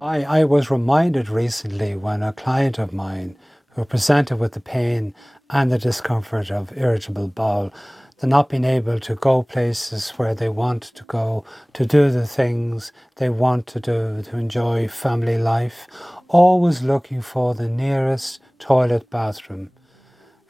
I, I was reminded recently when a client of mine who presented with the pain and the discomfort of irritable bowel, the not being able to go places where they want to go, to do the things they want to do, to enjoy family life, always looking for the nearest toilet bathroom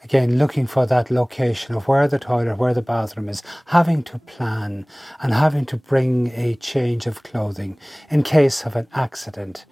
again looking for that location of where the toilet, where the bathroom is, having to plan and having to bring a change of clothing in case of an accident,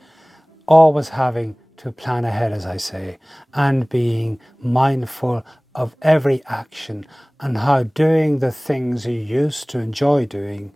always having to plan ahead, as I say, and being mindful of every action and how doing the things you used to enjoy doing,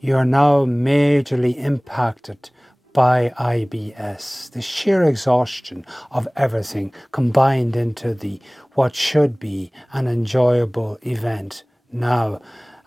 you're now majorly impacted by IBS. The sheer exhaustion of everything combined into the what should be an enjoyable event now,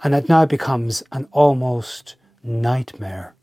and it now becomes an almost nightmare.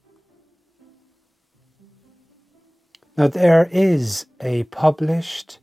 Now, there is a published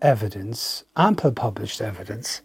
evidence, ample published evidence,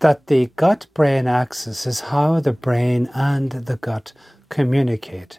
that the gut brain axis is how the brain and the gut communicate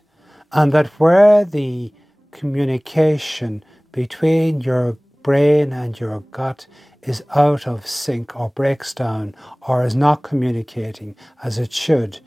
and that where the communication between your brain and your gut is out of sync or breaks down or is not communicating as it should,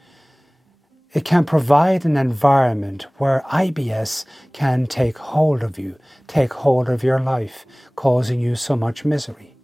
it can provide an environment where IBS can take hold of you, take hold of your life, causing you so much misery.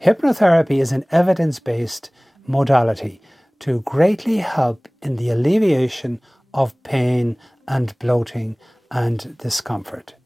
Hypnotherapy is an evidence based modality to greatly help in the alleviation of pain and bloating and discomfort.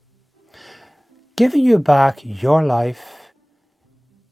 Giving you back your life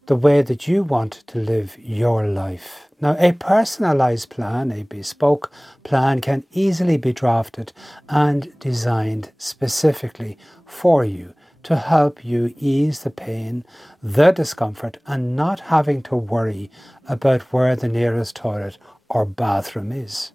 the way that you want to live your life. Now, a personalized plan, a bespoke plan, can easily be drafted and designed specifically for you to help you ease the pain, the discomfort, and not having to worry about where the nearest toilet or bathroom is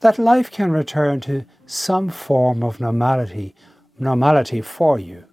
that life can return to some form of normality, normality for you,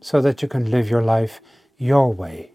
so that you can live your life your way.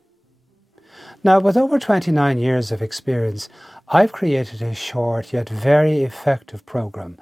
Now, with over 29 years of experience, I've created a short yet very effective program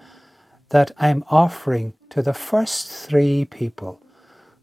that I'm offering to the first three people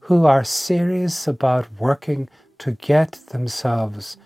who are serious about working to get themselves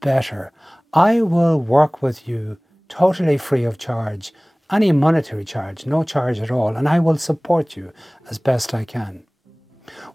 better. I will work with you totally free of charge any monetary charge, no charge at all, and I will support you as best I can.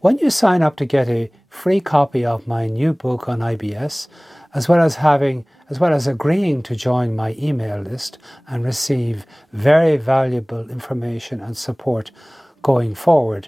When you sign up to get a free copy of my new book on IBS, as well as having as well as agreeing to join my email list and receive very valuable information and support going forward,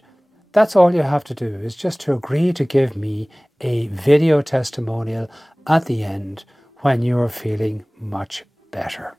that's all you have to do is just to agree to give me a video testimonial at the end when you are feeling much better.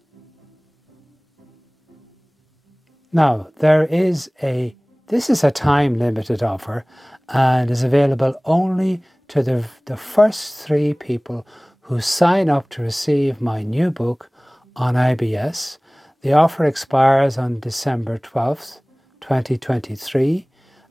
Now, there is a, this is a time limited offer and is available only to the, the first three people who sign up to receive my new book on IBS. The offer expires on December 12th, 2023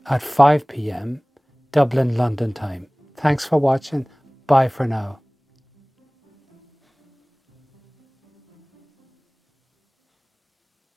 at 5 pm Dublin, London time. Thanks for watching. Bye for now.